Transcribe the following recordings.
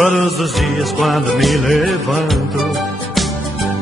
Todos os dias quando me levanto,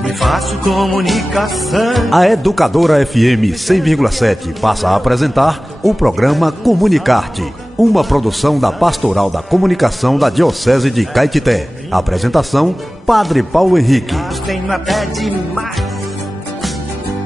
me faço comunicação. A Educadora FM 100,7 passa a apresentar o programa Comunicarte, uma produção da Pastoral da Comunicação da Diocese de Caetité. Apresentação: Padre Paulo Henrique. Tenho até demais.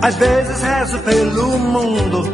Às vezes rezo pelo mundo,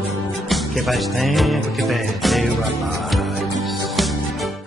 que faz tempo que perdeu a paz.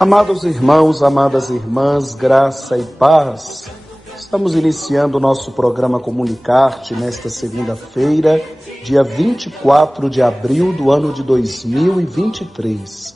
Amados irmãos, amadas irmãs, graça e paz. Estamos iniciando o nosso programa Comunicarte nesta segunda-feira, dia 24 de abril do ano de 2023.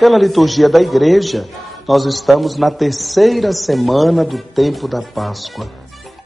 Pela liturgia da igreja, nós estamos na terceira semana do tempo da Páscoa.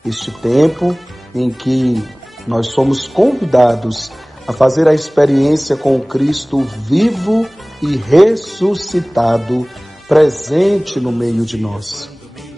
Este tempo em que nós somos convidados a fazer a experiência com o Cristo vivo e ressuscitado presente no meio de nós.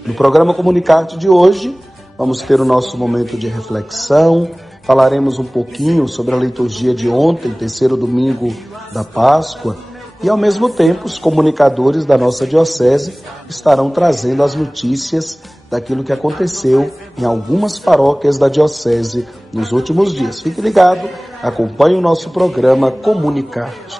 No programa Comunicarte de hoje, vamos ter o nosso momento de reflexão, falaremos um pouquinho sobre a liturgia de ontem, terceiro domingo da Páscoa, e ao mesmo tempo os comunicadores da nossa diocese estarão trazendo as notícias daquilo que aconteceu em algumas paróquias da diocese nos últimos dias. Fique ligado, acompanhe o nosso programa Comunicarte.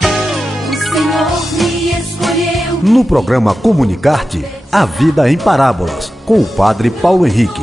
No programa Comunicarte, a vida em parábolas, com o Padre Paulo Henrique.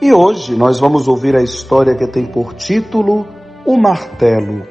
E hoje nós vamos ouvir a história que tem por título O Martelo.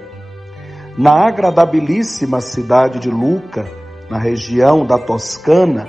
Na agradabilíssima cidade de Luca, na região da Toscana,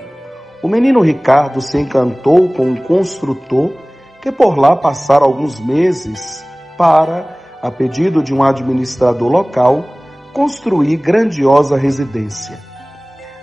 o menino Ricardo se encantou com um construtor que por lá passara alguns meses para a pedido de um administrador local, construir grandiosa residência.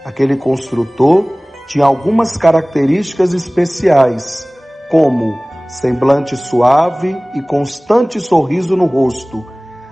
Aquele construtor tinha algumas características especiais, como semblante suave e constante sorriso no rosto,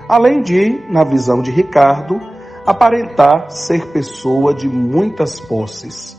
além de, na visão de Ricardo, aparentar ser pessoa de muitas posses.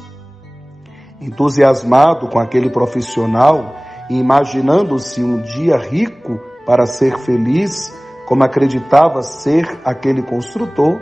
Entusiasmado com aquele profissional e imaginando-se um dia rico para ser feliz, como acreditava ser aquele construtor,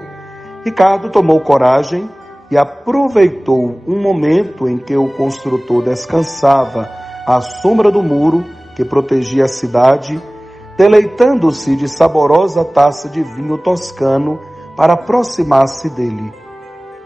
Ricardo tomou coragem e aproveitou um momento em que o construtor descansava à sombra do muro que protegia a cidade, deleitando-se de saborosa taça de vinho toscano para aproximar-se dele.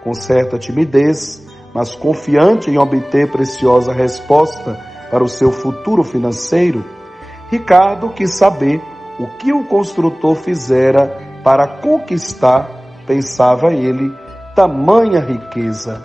Com certa timidez, mas confiante em obter preciosa resposta para o seu futuro financeiro, Ricardo quis saber o que o construtor fizera para conquistar, pensava ele, tamanha riqueza.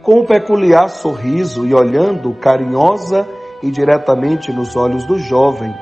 Com um peculiar sorriso e olhando carinhosa e diretamente nos olhos do jovem,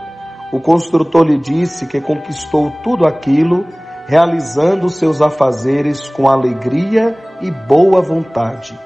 o construtor lhe disse que conquistou tudo aquilo realizando seus afazeres com alegria e boa vontade.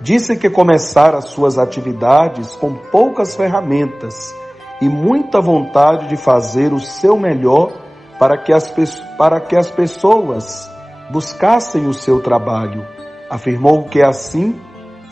Disse que começara suas atividades com poucas ferramentas e muita vontade de fazer o seu melhor para que as, para que as pessoas buscassem o seu trabalho. Afirmou que assim,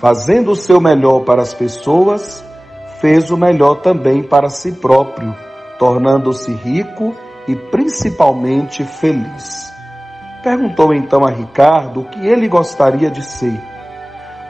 fazendo o seu melhor para as pessoas, fez o melhor também para si próprio, tornando-se rico e principalmente feliz. Perguntou então a Ricardo o que ele gostaria de ser.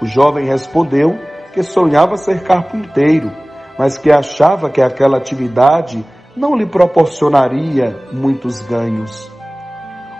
O jovem respondeu que sonhava ser carpinteiro mas que achava que aquela atividade não lhe proporcionaria muitos ganhos.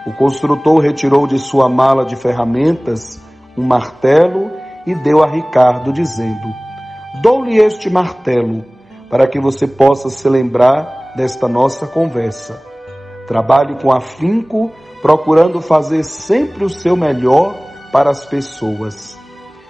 O construtor retirou de sua mala de ferramentas um martelo e deu a Ricardo, dizendo: Dou-lhe este martelo para que você possa se lembrar desta nossa conversa. Trabalhe com afinco, procurando fazer sempre o seu melhor para as pessoas.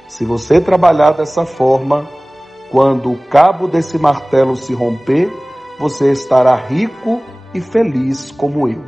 Se você trabalhar dessa forma, quando o cabo desse martelo se romper, você estará rico e feliz como eu.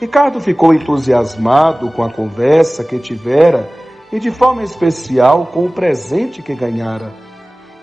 Ricardo ficou entusiasmado com a conversa que tivera e, de forma especial, com o presente que ganhara.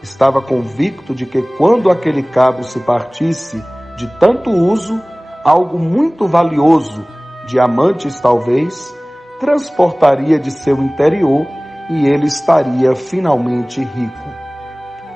Estava convicto de que, quando aquele cabo se partisse de tanto uso, algo muito valioso, diamantes talvez, transportaria de seu interior e ele estaria finalmente rico.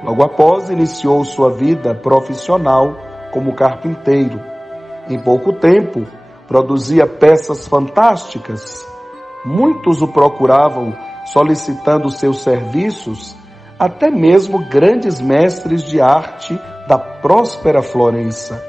Logo após, iniciou sua vida profissional como carpinteiro. Em pouco tempo, produzia peças fantásticas. Muitos o procuravam solicitando seus serviços, até mesmo grandes mestres de arte da próspera Florença.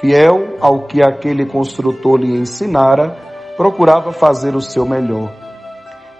Fiel ao que aquele construtor lhe ensinara, procurava fazer o seu melhor.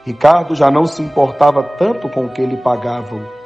Ricardo já não se importava tanto com o que lhe pagavam.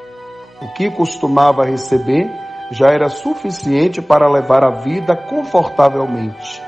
O que costumava receber já era suficiente para levar a vida confortavelmente.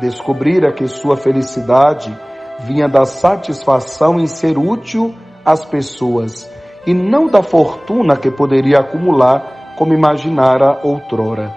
Descobrira que sua felicidade vinha da satisfação em ser útil às pessoas e não da fortuna que poderia acumular como imaginara outrora.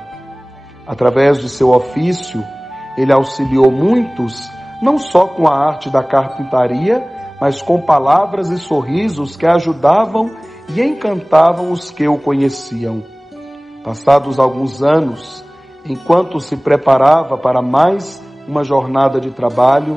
Através de seu ofício, ele auxiliou muitos, não só com a arte da carpintaria, mas com palavras e sorrisos que ajudavam e encantavam os que o conheciam. Passados alguns anos, enquanto se preparava para mais uma jornada de trabalho,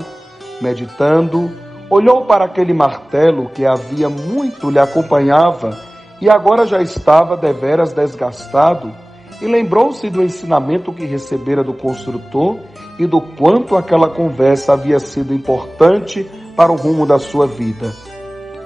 meditando, olhou para aquele martelo que havia muito lhe acompanhava e agora já estava deveras desgastado, e lembrou-se do ensinamento que recebera do construtor e do quanto aquela conversa havia sido importante para o rumo da sua vida.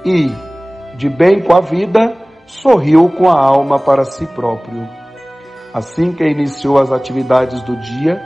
E, de bem com a vida, sorriu com a alma para si próprio. Assim que iniciou as atividades do dia,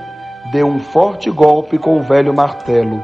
deu um forte golpe com o velho martelo.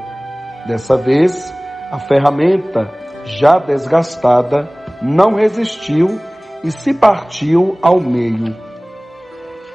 Dessa vez, a ferramenta, já desgastada, não resistiu e se partiu ao meio.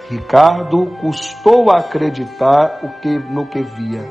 Ricardo custou a acreditar o que, no que via.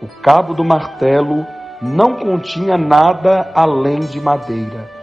O cabo do martelo não continha nada além de madeira.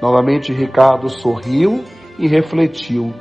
Novamente Ricardo sorriu e refletiu.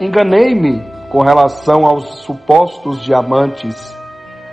Enganei-me com relação aos supostos diamantes,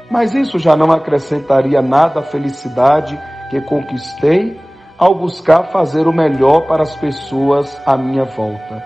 mas isso já não acrescentaria nada à felicidade que conquistei ao buscar fazer o melhor para as pessoas à minha volta.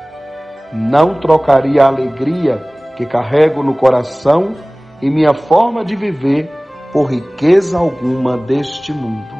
Não trocaria a alegria que carrego no coração e minha forma de viver por riqueza alguma deste mundo.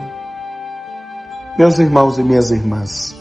Meus irmãos e minhas irmãs,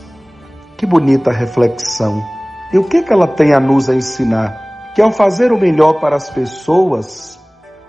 que bonita reflexão e o que, que ela tem a nos ensinar? Que ao fazer o melhor para as pessoas,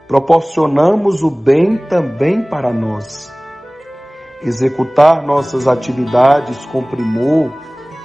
proporcionamos o bem também para nós. Executar nossas atividades com primor,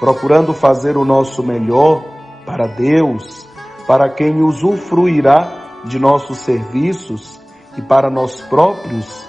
procurando fazer o nosso melhor para Deus, para quem usufruirá de nossos serviços e para nós próprios,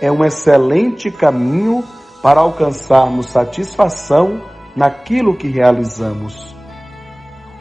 é um excelente caminho para alcançarmos satisfação naquilo que realizamos.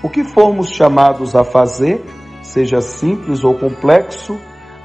O que formos chamados a fazer, seja simples ou complexo,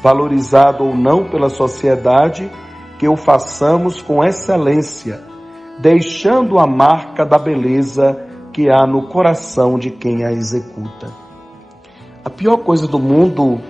valorizado ou não pela sociedade, que o façamos com excelência, deixando a marca da beleza que há no coração de quem a executa. A pior coisa do mundo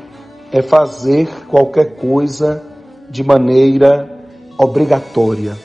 é fazer qualquer coisa de maneira obrigatória.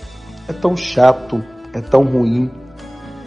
É tão chato, é tão ruim.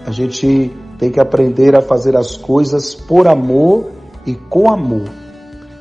A gente tem que aprender a fazer as coisas por amor e com amor.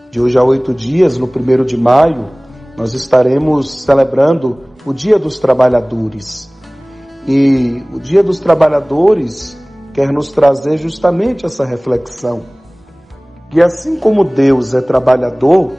De hoje a oito dias, no primeiro de maio, nós estaremos celebrando o Dia dos Trabalhadores. E o Dia dos Trabalhadores quer nos trazer justamente essa reflexão. E assim como Deus é trabalhador,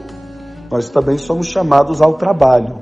nós também somos chamados ao trabalho.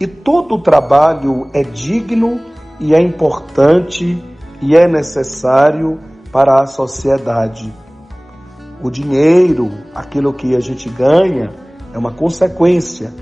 E todo trabalho é digno e é importante e é necessário para a sociedade. O dinheiro, aquilo que a gente ganha, é uma consequência,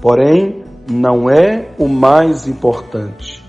porém não é o mais importante.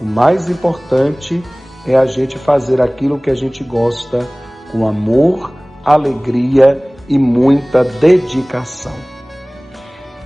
O mais importante é a gente fazer aquilo que a gente gosta com amor, alegria e muita dedicação.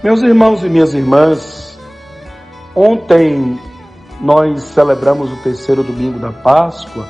Meus irmãos e minhas irmãs, ontem nós celebramos o terceiro domingo da Páscoa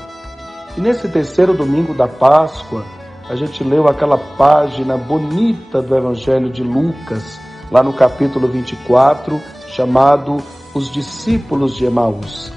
e nesse terceiro domingo da Páscoa a gente leu aquela página bonita do Evangelho de Lucas, lá no capítulo 24, chamado Os Discípulos de Emaús.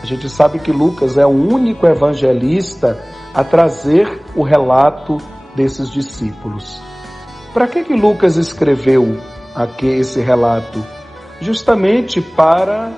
A gente sabe que Lucas é o único evangelista a trazer o relato desses discípulos. Para que que Lucas escreveu aqui esse relato? Justamente para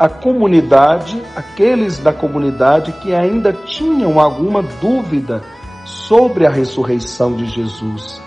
a comunidade, aqueles da comunidade que ainda tinham alguma dúvida sobre a ressurreição de Jesus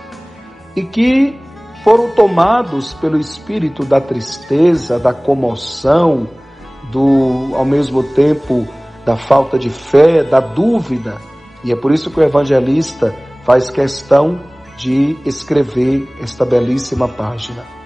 e que foram tomados pelo espírito da tristeza, da comoção, do ao mesmo tempo da falta de fé, da dúvida. E é por isso que o evangelista faz questão de escrever esta belíssima página.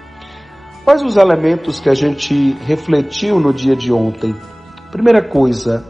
Quais os elementos que a gente refletiu no dia de ontem? Primeira coisa,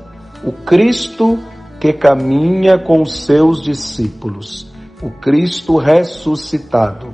o Cristo que caminha com seus discípulos, o Cristo ressuscitado.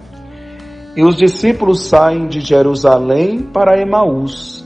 E os discípulos saem de Jerusalém para Emaús.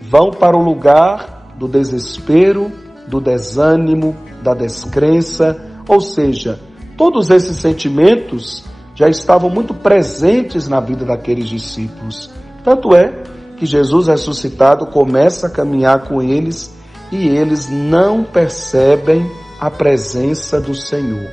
Vão para o lugar do desespero, do desânimo, da descrença, ou seja, todos esses sentimentos já estavam muito presentes na vida daqueles discípulos. Tanto é que Jesus ressuscitado começa a caminhar com eles e eles não percebem a presença do Senhor.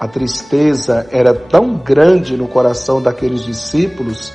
A tristeza era tão grande no coração daqueles discípulos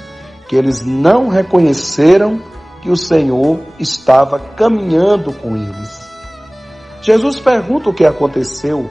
que eles não reconheceram que o Senhor estava caminhando com eles. Jesus pergunta o que aconteceu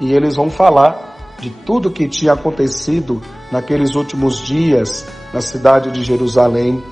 e eles vão falar de tudo que tinha acontecido naqueles últimos dias na cidade de Jerusalém,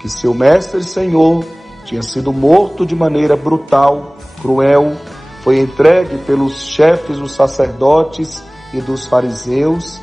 que seu mestre Senhor tinha sido morto de maneira brutal, cruel, foi entregue pelos chefes dos sacerdotes e dos fariseus,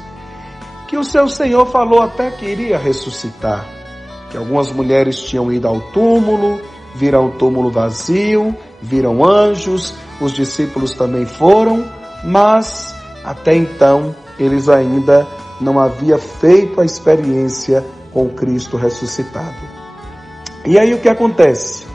que o seu Senhor falou até que iria ressuscitar, que algumas mulheres tinham ido ao túmulo, viram o túmulo vazio, viram anjos, os discípulos também foram, mas até então eles ainda não haviam feito a experiência com Cristo ressuscitado. E aí o que acontece?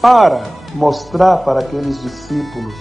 Para mostrar para aqueles discípulos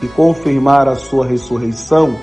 e confirmar a sua ressurreição,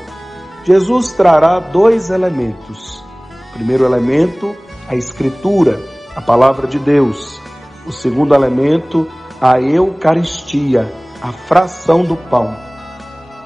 Jesus trará dois elementos. O primeiro elemento, a Escritura, a palavra de Deus. O segundo elemento, a Eucaristia, a fração do pão.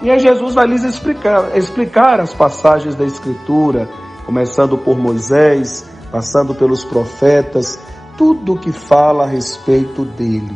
E aí Jesus vai lhes explicar, explicar as passagens da Escritura, começando por Moisés, passando pelos profetas, tudo que fala a respeito dele.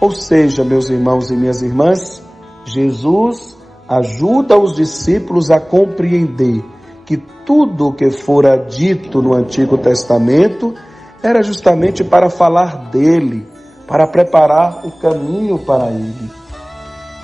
Ou seja, meus irmãos e minhas irmãs, Jesus ajuda os discípulos a compreender que tudo o que fora dito no Antigo Testamento era justamente para falar dele, para preparar o caminho para ele.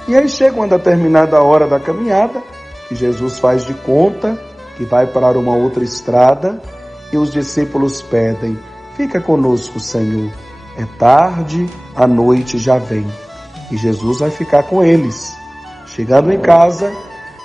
E aí chega uma determinada hora da caminhada, que Jesus faz de conta que vai para uma outra estrada, e os discípulos pedem: Fica conosco, Senhor. É tarde, a noite já vem. E Jesus vai ficar com eles. Chegando em casa,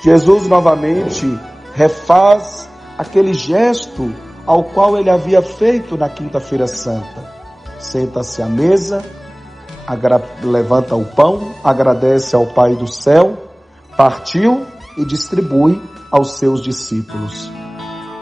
Jesus novamente refaz aquele gesto ao qual ele havia feito na Quinta-feira Santa. Senta-se à mesa, levanta o pão, agradece ao Pai do céu, partiu e distribui aos seus discípulos.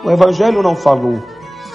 O Evangelho não falou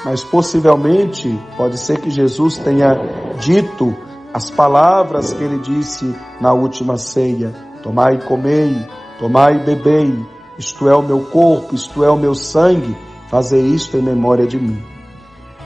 mas possivelmente pode ser que Jesus tenha dito as palavras que ele disse na última ceia: Tomai e comei, tomai e bebei, isto é o meu corpo, isto é o meu sangue, fazei isto em memória de mim.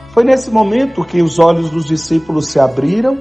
Foi nesse momento que os olhos dos discípulos se abriram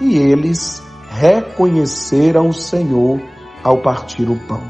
e eles reconheceram o Senhor ao partir o pão.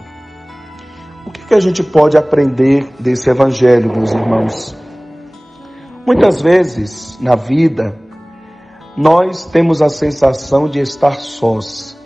O que, que a gente pode aprender desse evangelho, meus irmãos? Muitas vezes na vida, nós temos a sensação de estar sós.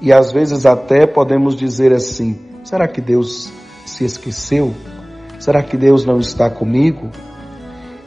E às vezes até podemos dizer assim: será que Deus se esqueceu? Será que Deus não está comigo?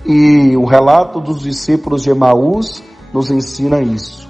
E o relato dos discípulos de Emaús nos ensina isso.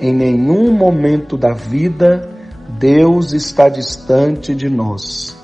Em nenhum momento da vida Deus está distante de nós.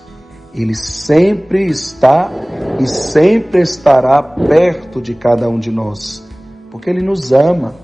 Ele sempre está e sempre estará perto de cada um de nós, porque Ele nos ama,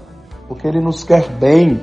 porque Ele nos quer bem,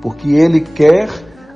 porque Ele quer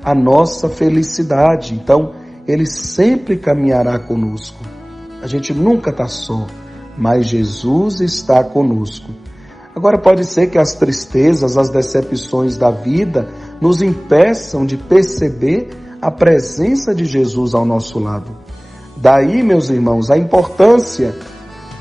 a nossa felicidade. Então, Ele sempre caminhará conosco. A gente nunca está só, mas Jesus está conosco. Agora, pode ser que as tristezas, as decepções da vida nos impeçam de perceber a presença de Jesus ao nosso lado. Daí, meus irmãos, a importância.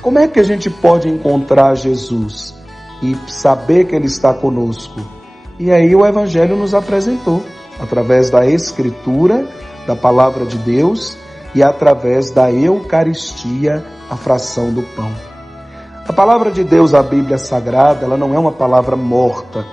Como é que a gente pode encontrar Jesus e saber que Ele está conosco? E aí o Evangelho nos apresentou, através da Escritura, da Palavra de Deus, e através da Eucaristia, a fração do pão. A palavra de Deus, a Bíblia Sagrada, ela não é uma palavra morta,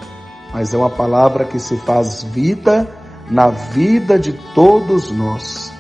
mas é uma palavra que se faz vida na vida de todos nós.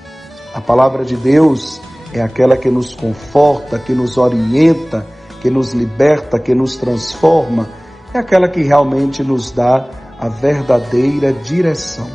A palavra de Deus é aquela que nos conforta, que nos orienta, que nos liberta, que nos transforma, é aquela que realmente nos dá a verdadeira direção.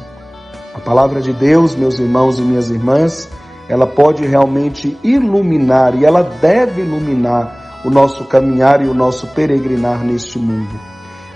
A palavra de Deus, meus irmãos e minhas irmãs, ela pode realmente iluminar e ela deve iluminar o nosso caminhar e o nosso peregrinar neste mundo.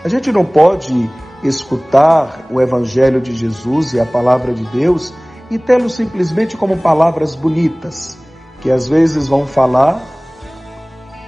A gente não pode escutar o Evangelho de Jesus e a palavra de Deus e tê-lo simplesmente como palavras bonitas, que às vezes vão falar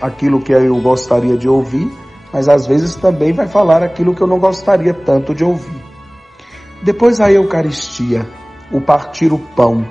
aquilo que eu gostaria de ouvir, mas às vezes também vai falar aquilo que eu não gostaria tanto de ouvir. Depois a Eucaristia, o partir o pão.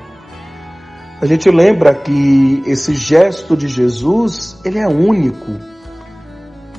A gente lembra que esse gesto de Jesus, ele é único.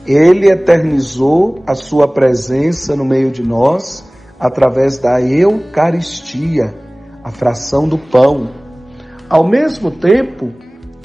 Ele eternizou a sua presença no meio de nós através da Eucaristia, a fração do pão. Ao mesmo tempo,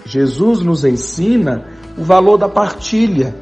Jesus nos ensina o valor da partilha.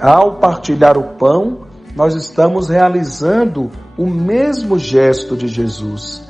Ao partilhar o pão, nós estamos realizando o mesmo gesto de Jesus.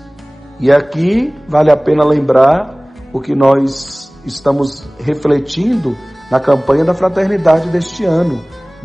E aqui vale a pena lembrar o que nós estamos refletindo na campanha da fraternidade deste ano.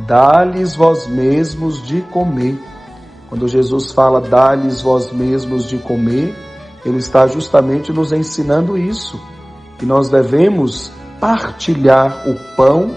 Dá-lhes vós mesmos de comer. Quando Jesus fala dá-lhes vós mesmos de comer, ele está justamente nos ensinando isso, que nós devemos partilhar o pão,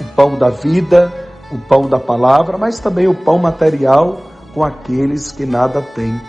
o pão da vida, o pão da palavra, mas também o pão material com aqueles que nada têm.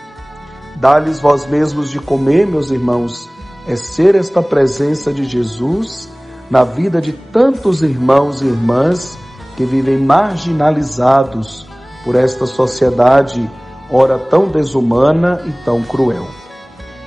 Dá-lhes vós mesmos de comer, meus irmãos, é ser esta presença de Jesus na vida de tantos irmãos e irmãs que vivem marginalizados por esta sociedade, ora tão desumana e tão cruel.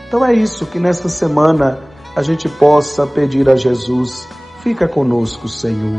Então é isso que nesta semana a gente possa pedir a Jesus, fica conosco, Senhor.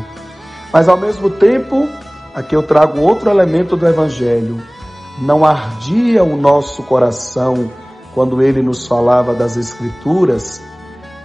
Mas ao mesmo tempo, aqui eu trago outro elemento do Evangelho. Não ardia o nosso coração quando ele nos falava das Escrituras.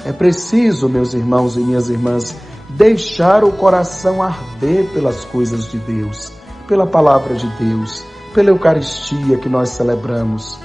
É preciso, meus irmãos e minhas irmãs, deixar o coração arder pelas coisas de Deus, pela palavra de Deus, pela Eucaristia que nós celebramos.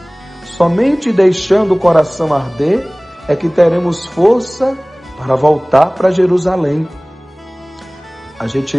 Somente deixando o coração arder é que teremos força para voltar para Jerusalém. A gente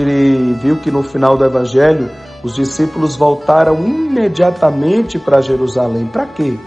viu que no final do Evangelho os discípulos voltaram imediatamente para Jerusalém. Para quê?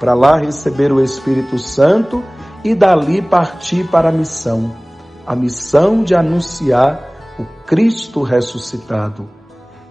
Para lá receber o Espírito Santo e dali partir para a missão a missão de anunciar o Cristo ressuscitado.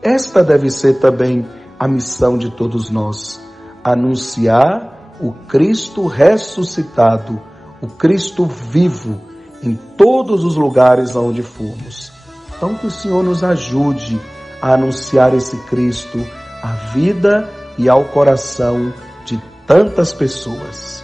Esta deve ser também a missão de todos nós: anunciar o Cristo ressuscitado, o Cristo vivo, em todos os lugares onde formos. Então, que o Senhor nos ajude a anunciar esse Cristo à vida e ao coração de tantas pessoas.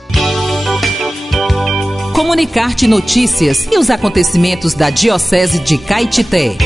Comunicar-te notícias e os acontecimentos da Diocese de Caetité.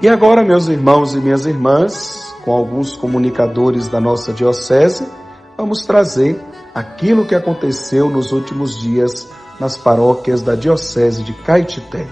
E agora, meus irmãos e minhas irmãs, com alguns comunicadores da nossa diocese, vamos trazer aquilo que aconteceu nos últimos dias nas paróquias da diocese de Caetité.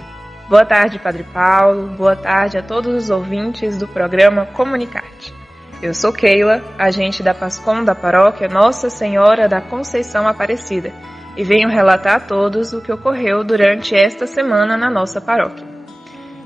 Boa tarde, Padre Paulo. Boa tarde a todos os ouvintes do programa Comunicarte. Eu sou Keila, agente da Pascom da paróquia Nossa Senhora da Conceição Aparecida, e venho relatar a todos o que ocorreu durante esta semana na nossa paróquia.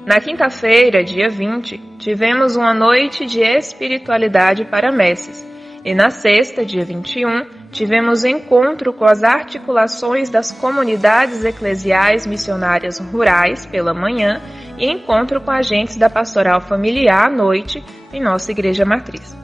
Na quinta-feira, dia 20, tivemos uma noite de espiritualidade para messes, e na sexta, dia 21, tivemos encontro com as articulações das comunidades eclesiais missionárias rurais pela manhã e encontro com agentes da pastoral familiar à noite em nossa igreja matriz.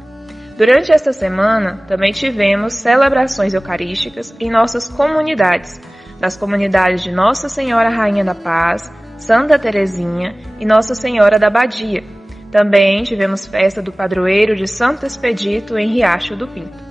Durante esta semana, também tivemos celebrações eucarísticas em nossas comunidades, nas comunidades de Nossa Senhora Rainha da Paz, Santa Terezinha e Nossa Senhora da Badia. Também tivemos festa do padroeiro de Santo Expedito em Riacho do Pinto.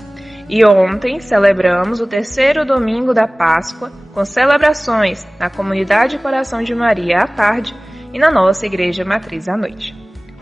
E ontem celebramos o terceiro domingo da Páscoa com celebrações na comunidade Coração de Maria à tarde e na nossa igreja matriz à noite.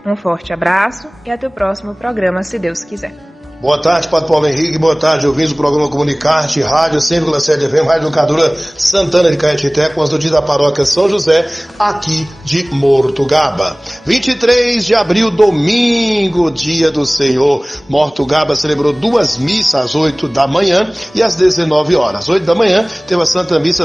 Um forte abraço e até o próximo programa, se Deus quiser. Boa tarde, Padre Paulo Henrique. Boa tarde, ouvintes do programa Comunicarte, Rádio 100,7 FM, Rádio Educadora Santana de Caetité, com as notícias da paróquia São José, aqui de Mortugaba. 23 de abril, domingo, dia do Senhor. Mortugaba celebrou duas missas às 8 da manhã e às 19 horas. Às 8 da manhã, teve a Santa Missa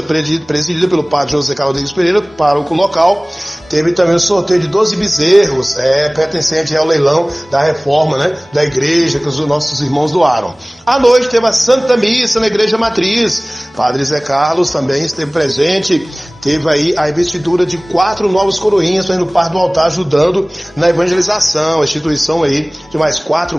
presidida pelo Padre José Carlos Pereira, pároco local. Teve também o sorteio de 12 bezerros, é, pertencente ao leilão da reforma, né, da igreja que os nossos irmãos doaram. À noite teve a Santa Missa na Igreja Matriz. Padre Zé Carlos também esteve presente. Teve aí a investidura de quatro novos coroinhas indo par do altar ajudando na evangelização, a instituição aí de mais quatro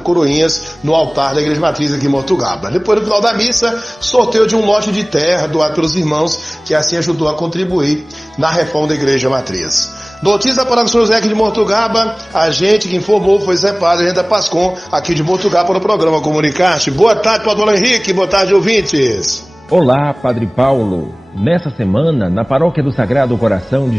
coroinhas no altar da Igreja Matriz aqui em Mortugaba. Depois no final da missa, sorteio de um lote de terra doado pelos irmãos que assim ajudou a contribuir na reforma da Igreja Matriz. Notícia para o São José aqui de Mortugaba. A gente que informou foi Zé Padre da Pascom, aqui de Mortugaba, para o programa Comunicarte. Boa tarde, Padre Henrique. Boa tarde, ouvintes. Olá, Padre Paulo. Nessa semana, na paróquia do Sagrado Coração de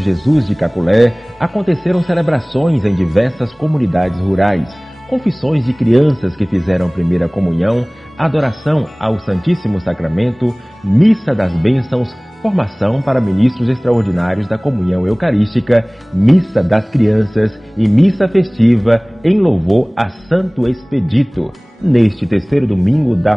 Jesus de Caculé, aconteceram celebrações em diversas comunidades rurais, confissões de crianças que fizeram primeira comunhão, adoração ao Santíssimo Sacramento, missa das bênçãos, formação para ministros extraordinários da comunhão eucarística, missa das crianças e missa festiva em louvor a Santo Expedito. Neste terceiro domingo da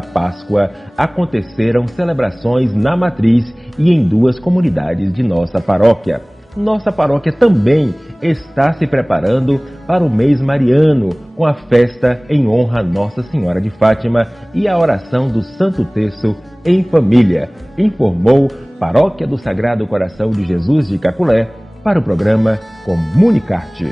Páscoa, aconteceram celebrações na matriz e em duas comunidades de nossa paróquia. Nossa paróquia também está se preparando para o mês mariano, com a festa em honra a Nossa Senhora de Fátima e a oração do Santo Terço em família, informou Paróquia do Sagrado Coração de Jesus de Caculé, para o programa Comunicarte.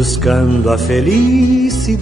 Buscando a felicidade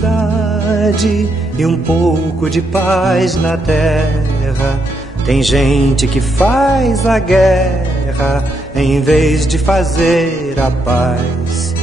e um pouco de paz na terra tem gente que faz a guerra em vez de fazer a paz.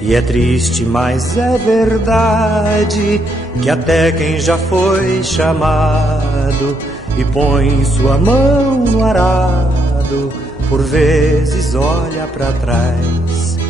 E é triste, mas é verdade que até quem já foi chamado e põe sua mão no arado, por vezes olha para trás.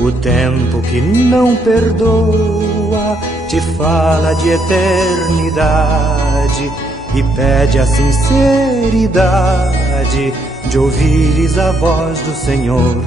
O tempo que não perdoa te fala de eternidade e pede a sinceridade de ouvires a voz do Senhor.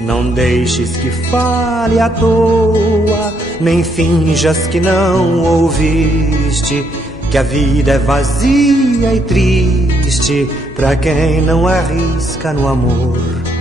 Não deixes que fale à toa, nem finjas que não ouviste, que a vida é vazia e triste para quem não arrisca no amor.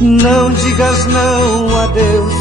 Não digas não a Deus,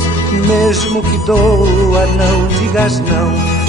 mesmo que doa, não digas não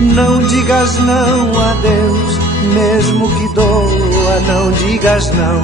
não digas não a Deus, mesmo que doa, não digas não.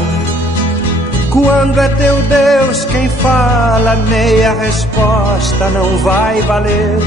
Quando é teu Deus quem fala, meia resposta não vai valer.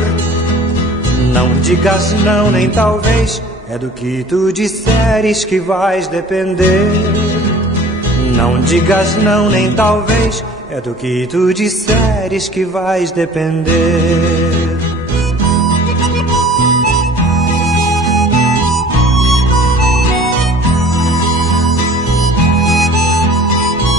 Não digas não, nem talvez, é do que tu disseres que vais depender. Não digas não, nem talvez, é do que tu disseres que vais depender.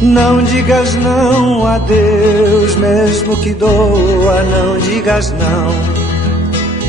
Não digas não a Deus, mesmo que doa, não digas não.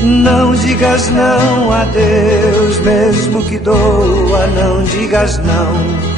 Não digas não a Deus, mesmo que doa, não digas não.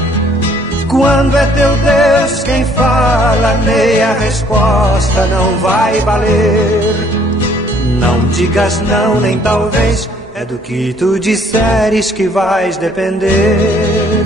Quando é teu Deus quem fala, meia resposta não vai valer. Não digas não, nem talvez, é do que tu disseres que vais depender.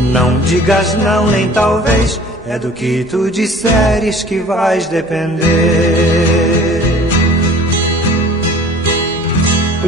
Não digas não, nem talvez, é do que tu disseres que vais depender.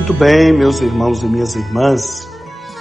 Muito bem, meus irmãos e minhas irmãs,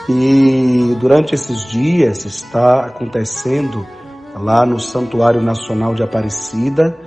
e durante esses dias está acontecendo lá no Santuário Nacional de Aparecida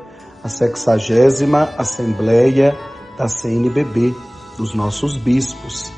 a sexagésima Assembleia da CNBB, dos nossos bispos.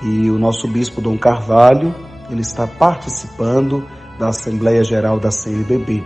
E o nosso bispo Dom Carvalho ele está participando da Assembleia Geral da CNBB.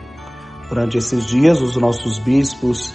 Durante esses dias, os nossos bispos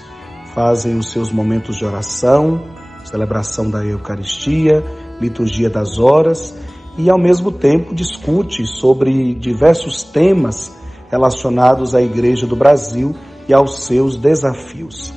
fazem os seus momentos de oração, celebração da Eucaristia, liturgia das horas e ao mesmo tempo discute sobre diversos temas relacionados à Igreja do Brasil e aos seus desafios.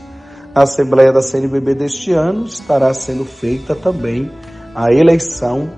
A Assembleia da CNBB deste ano estará sendo feita também a eleição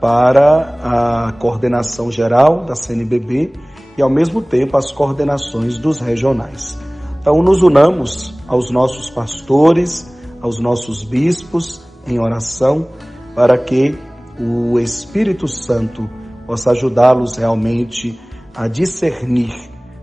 para a coordenação geral da CNBB e, ao mesmo tempo, as coordenações dos regionais. Então, nos unamos aos nossos pastores, aos nossos bispos em oração, para que o Espírito Santo possa ajudá-los realmente a discernir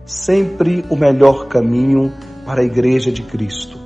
sempre o melhor caminho para a Igreja de Cristo.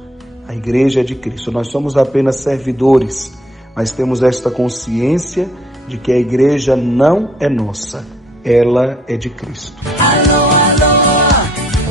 A Igreja é de Cristo. Nós somos apenas servidores, mas temos esta consciência de que a igreja não é nossa, ela é de Cristo. Alô, alô,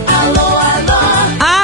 alô,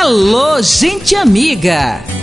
alô. Alô, gente amiga.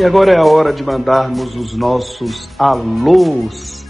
E agora é a hora de mandarmos os nossos alôs.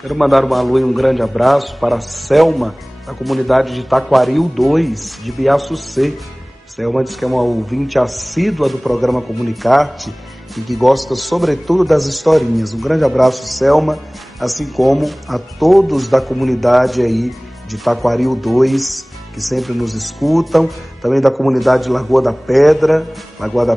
Quero mandar um alô e um grande abraço para a Selma, da comunidade de Taquaril 2, de Biaçucê. Selma diz que é uma ouvinte assídua do programa Comunicarte e que gosta sobretudo das historinhas. Um grande abraço, Selma, assim como a todos da comunidade aí de Taquaril 2, que sempre nos escutam, também da comunidade de Lagoa da Pedra, Lagoa da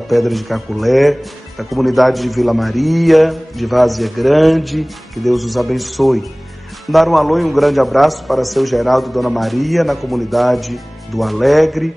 Pedra de Caculé, da comunidade de Vila Maria, de Vazia Grande, que Deus os abençoe. Dar um alô e um grande abraço para seu Geraldo e Dona Maria, na comunidade do Alegre,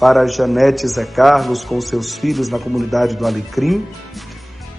para Janete Zé Carlos com seus filhos na comunidade do Alecrim.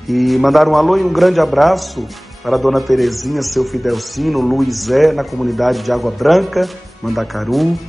E mandar um alô e um grande abraço para Dona Terezinha, seu Fidelcino, Luizé, na comunidade de Água Branca, Mandacaru.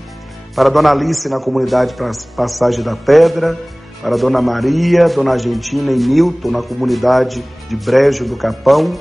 Para Dona Alice, na comunidade Passagem da Pedra. Para Dona Maria, Dona Argentina e Nilton, na comunidade de Brejo do Capão.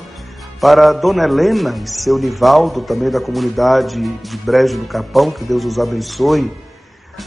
Para Dona Helena e seu Nivaldo, também da comunidade de Brejo do Capão, que Deus os abençoe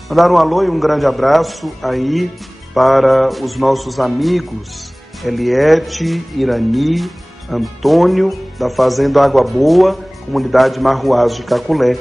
Mandar um alô e um grande abraço aí para os nossos amigos Eliette, Irani, Antônio, da Fazenda Água Boa, comunidade Marruaz de Caculé.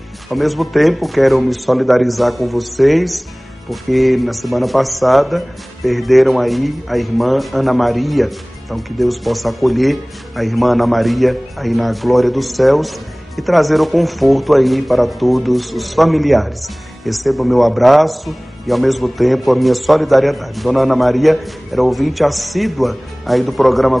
Ao mesmo tempo, quero me solidarizar com vocês, porque na semana passada perderam aí a irmã Ana Maria. Então, que Deus possa acolher a irmã Ana Maria aí na glória dos céus e trazer o conforto aí para todos os familiares. Receba o meu abraço e ao mesmo tempo a minha solidariedade. Dona Ana Maria era ouvinte assídua aí do programa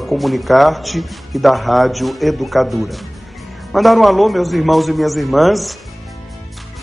Comunicarte e da Rádio Educadora. Mandar um alô, meus irmãos e minhas irmãs,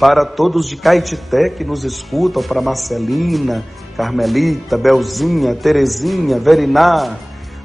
para todos de Caetité que nos escutam, para Marcelina, Carmelita, Belzinha, Terezinha, Veriná.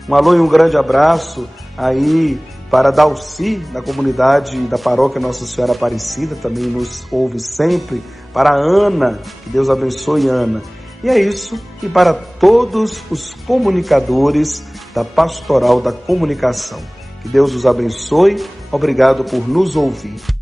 Um alô e um grande abraço aí para Dalci, da comunidade da paróquia Nossa Senhora Aparecida, também nos ouve sempre para Ana, que Deus abençoe Ana. E é isso, e para todos os comunicadores da Pastoral da Comunicação. Que Deus os abençoe. Obrigado por nos ouvir.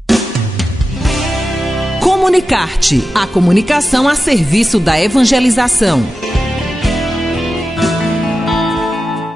Comunicarte, a comunicação a serviço da evangelização.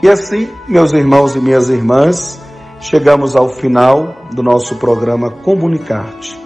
E assim, meus irmãos e minhas irmãs, chegamos ao final do nosso programa Comunicarte.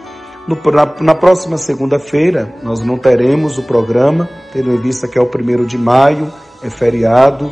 No, na, na, próxima segunda-feira, nós não teremos o programa, tendo em vista que é o primeiro de maio, é feriado,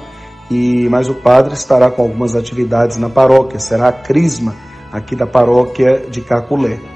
e mas o padre estará com algumas atividades na paróquia, será a crisma aqui da paróquia de Caculé.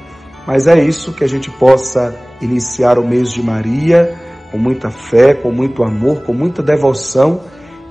Mas é isso que a gente possa iniciar o mês de Maria com muita fé, com muito amor, com muita devoção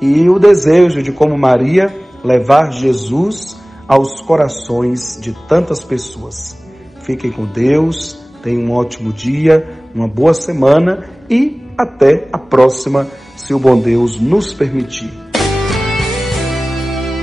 e o desejo de, como Maria, levar Jesus aos corações de tantas pessoas. Fiquem com Deus, tenham um ótimo dia, uma boa semana e até a próxima, se o bom Deus nos permitir.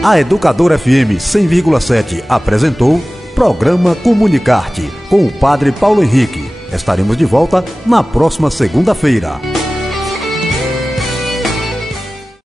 A Educadora FM 100,7 apresentou Programa Comunicarte com o Padre Paulo Henrique. Estaremos de volta na próxima segunda-feira.